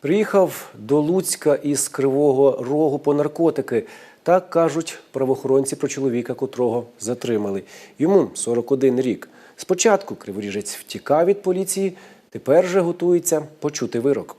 Приїхав до Луцька із Кривого Рогу по наркотики. Так кажуть правоохоронці про чоловіка, котрого затримали. Йому 41 рік. Спочатку криворіжець втікав від поліції, тепер же готується почути вирок.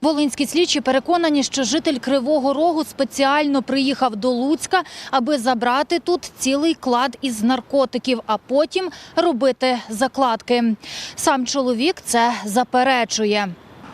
Волинські слідчі переконані, що житель Кривого Рогу спеціально приїхав до Луцька, аби забрати тут цілий клад із наркотиків, а потім робити закладки. Сам чоловік це заперечує.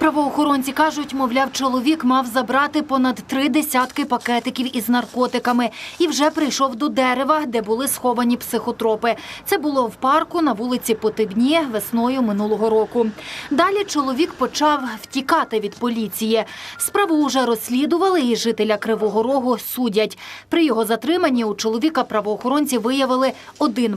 Правоохоронці кажуть, мовляв, чоловік мав забрати понад три десятки пакетиків із наркотиками і вже прийшов до дерева, де були сховані психотропи. Це було в парку на вулиці Потибні весною минулого року. Далі чоловік почав втікати від поліції. Справу уже розслідували і жителя Кривого Рогу судять. При його затриманні у чоловіка правоохоронці виявили один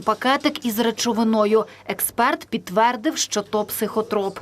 пакетик із речовиною. Експерт підтвердив, що то психотроп.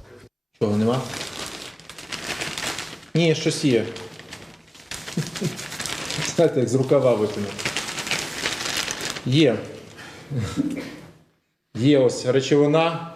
Чого нема? Ні, щось є. Знаєте, як з рукава витягнув. Є. Є ось речовина.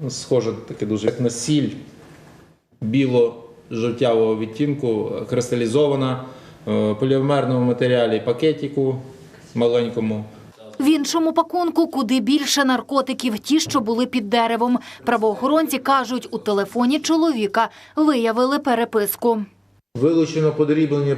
Ну, Схоже, таке дуже як на сіль біло-жовтявого відтінку, кристалізована е, в полімерному матеріалі пакетику маленькому. В іншому пакунку куди більше наркотиків, ті, що були під деревом. Правоохоронці кажуть, у телефоні чоловіка виявили переписку. Вилучено подріблені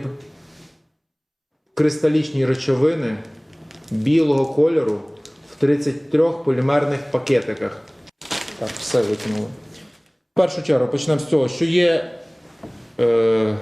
кристалічні речовини білого кольору в 33 полімерних пакетиках. Так, все викинули. В першу чергу почнемо з цього, що є е,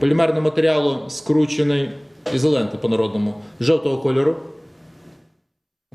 полімерного матеріалу скручений ізоленти по-народному жовтого кольору.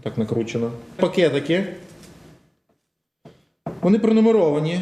Так накручено. Пакетики. Вони пронумеровані.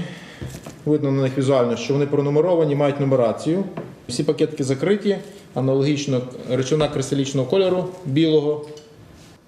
Видно на них візуально, що вони пронумеровані, мають нумерацію. Всі пакетики закриті, аналогічно речовина кристалічного кольору білого.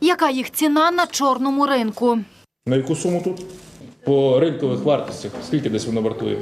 Яка їх ціна на чорному ринку? На яку суму тут? По ринкових вартостях. Скільки десь воно вартує?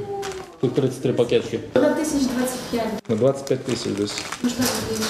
Тут 33 пакетики. На тисяч 25, На 25 тисяч десь. можливо, більше.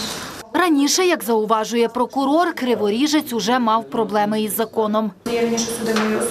Раніше, як зауважує прокурор, криворіжець уже мав проблеми із законом. Є раніше е,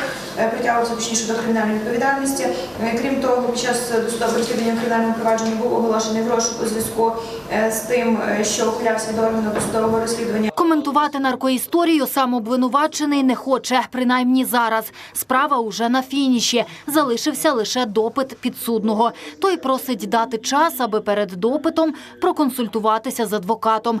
притягувався точніше до кримінальної відповідальності. Е, Крім того, під час досудового розслідування в кримінальному провадженні був оголошений в розшук у зв'язку е, з тим, е, що ухилявся від органу досудового розслідування. Коментувати наркоісторію сам обвинувачений не хоче, принаймні зараз. Справа уже на фініші. Залишився лише допит підсудного. Той просить дати час, аби перед допитом проконсультуватися з адвокатом.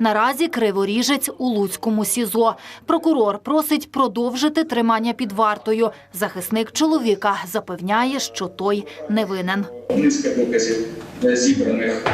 Наразі криворіжець у Луцькому СІЗО. Прокурор просить продовжити тримання під вартою. Захисник чоловіка запевняє, що той не винен. Низка доказів е, зібраних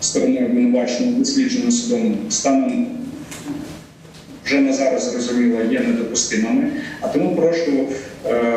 стороною обвинуваченого досліджено судом станом вже на зараз зрозуміло є недопустимими. А тому прошу е,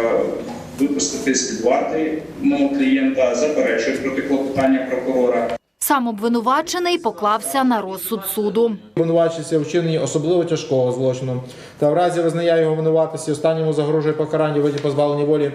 випустити з під варти мого клієнта, заперечую проти клопотання прокурора. Сам обвинувачений поклався на розсуд суду. Обвинувачується у вчиненні особливо тяжкого злочину та в разі визнання його винуватості останньому загрожує покарання виді позбавлення волі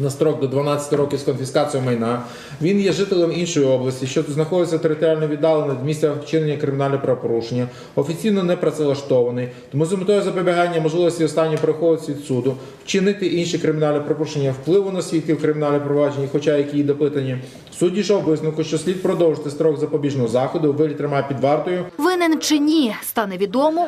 на строк до 12 років з конфіскацією майна. Він є жителем іншої області, що знаходиться територіально віддалено від місця вчинення кримінального правопорушення, офіційно не працевлаштований, тому з метою запобігання можливості останнього переховуватися від суду, вчинити інші кримінальні правопорушення, впливу на свідків кримінального провадження, хоча які й допитані. Суд дійшов висновку, що слід продовжити строк запобіжного заходу, вилі тримає під вартою. Винен чи ні, стане відомо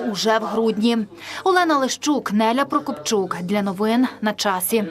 уже в грудні. Олена Лещук, Неля Прокопчук. Для новин на часі.